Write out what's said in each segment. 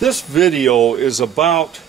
This video is about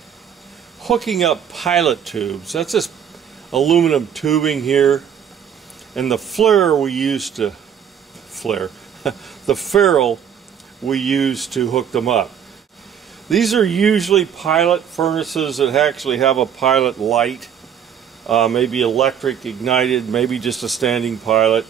hooking up pilot tubes. That's this aluminum tubing here. And the flare we use to, flare, the ferrule we use to hook them up. These are usually pilot furnaces that actually have a pilot light, uh, maybe electric ignited, maybe just a standing pilot.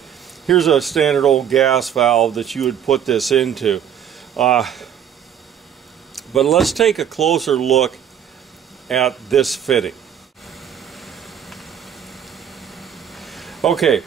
Here's a standard old gas valve that you would put this into. Uh, but let's take a closer look at this fitting. Okay,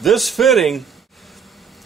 this fitting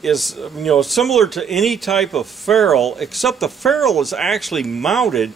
is you know similar to any type of ferrule except the ferrule is actually mounted.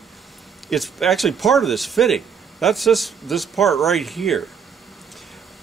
It's actually part of this fitting. That's this this part right here.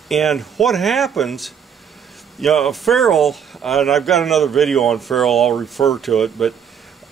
And what happens you know a ferrule and I've got another video on ferrule I'll refer to it but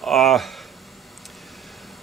uh,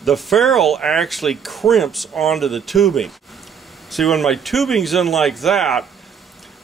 the ferrule actually crimps onto the tubing. See, when my tubing's in like that,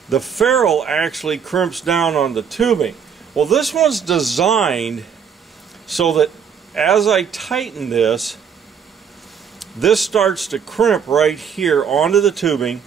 the ferrule actually crimps down on the tubing. Well, this one's designed so that as I tighten this, this starts to crimp right here onto the tubing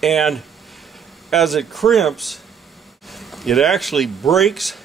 and as it crimps, it actually breaks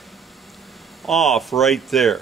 off right there.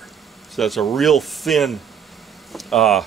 So that's a real thin uh,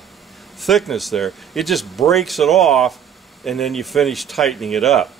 thickness there. It just breaks it off and then you finish tightening it up.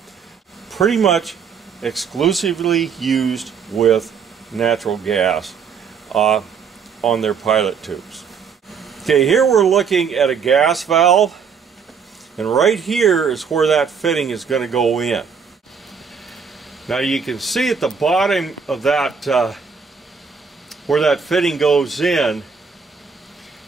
Pretty much exclusively used with natural gas uh, on their pilot tubes. Okay, here we're looking at a gas valve and right here is where that fitting is going to go in. Now you can see at the bottom of that, uh, where that fitting goes in,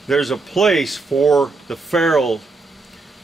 there's a place for the ferrule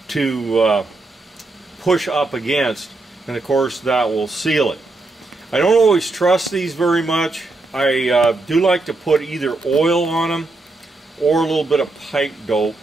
to uh, push up against and of course that will seal it. I don't always trust these very much. I uh, do like to put either oil on them or a little bit of pipe dope.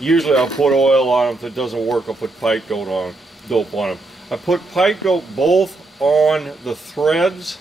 Usually I'll put oil on them. If it doesn't work, I'll put pipe dope on, dope on them. I put pipe dope both on the threads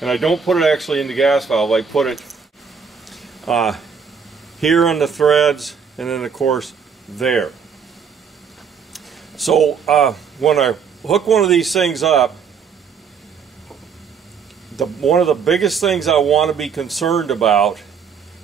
and I don't put it actually in the gas valve. I put it uh, here on the threads, and then of course there. So uh, when I hook one of these things up, the, one of the biggest things I want to be concerned about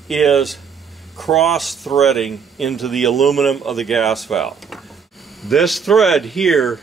is cross threading into the aluminum of the gas valve. This thread here,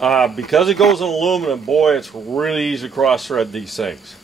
uh, because it goes in aluminum, boy, it's really easy to cross thread these things.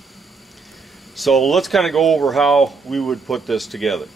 So let's kind of go over how we would put this together.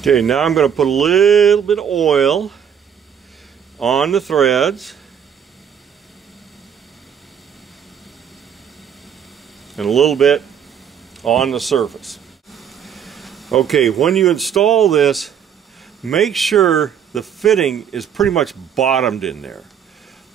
Okay, now I'm going to put a little bit of oil on the threads. And a little bit on the surface. Okay, when you install this, make sure the fitting is pretty much bottomed in there.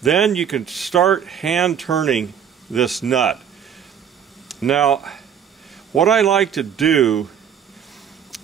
Then you can start hand turning this nut. Now, what I like to do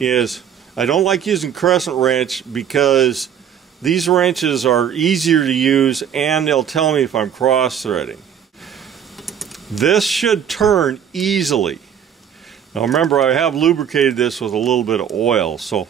is I don't like using crescent wrench because these wrenches are easier to use and they'll tell me if I'm cross threading. This should turn easily. Now remember I have lubricated this with a little bit of oil so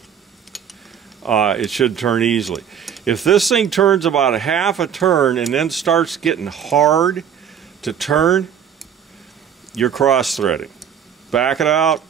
uh, it should turn easily. If this thing turns about a half a turn and then starts getting hard to turn, you're cross threading. Back it out,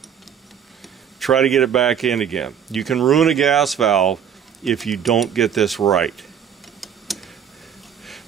try to get it back in again. You can ruin a gas valve if you don't get this right.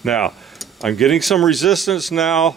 Now, I'm getting some resistance now,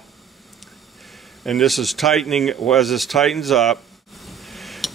and this is tightening as this tightens up.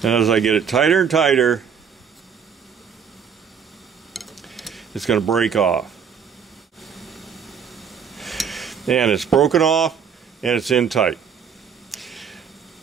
And as I get it tighter and tighter, it's going to break off. And it's broken off, and it's in tight.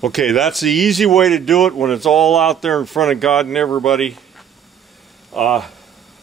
Okay, that's the easy way to do it when it's all out there in front of God and everybody. Uh,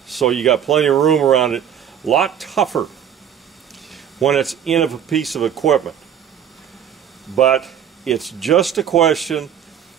so you got plenty of room around it. A lot tougher when it's in a piece of equipment. But it's just a question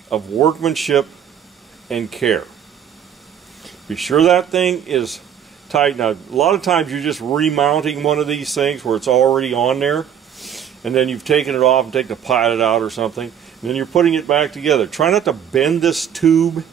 of workmanship and care. Be sure that thing is tight. Now, a lot of times you're just remounting one of these things where it's already on there, and then you've taken it off and taken the pilot out or something And then you're putting it back together. Try not to bend this tube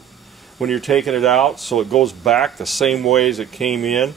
when you're taking it out so it goes back the same way as it came in.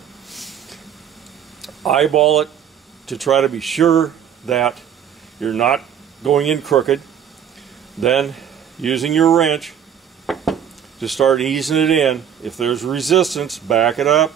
Eyeball it to try to be sure that you're not going in crooked. Then using your wrench to start easing it in. If there's resistance, back it up,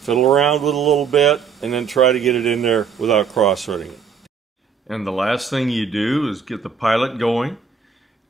fiddle around with it a little bit, and then try to get it in there without cross-threading it. And the last thing you do is get the pilot going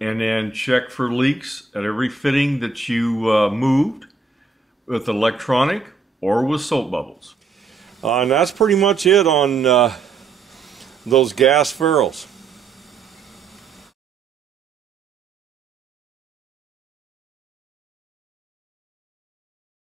and then check for leaks at every fitting that you uh, moved with electronic or with soap bubbles. Uh, and that's pretty much it on uh, those gas ferrules.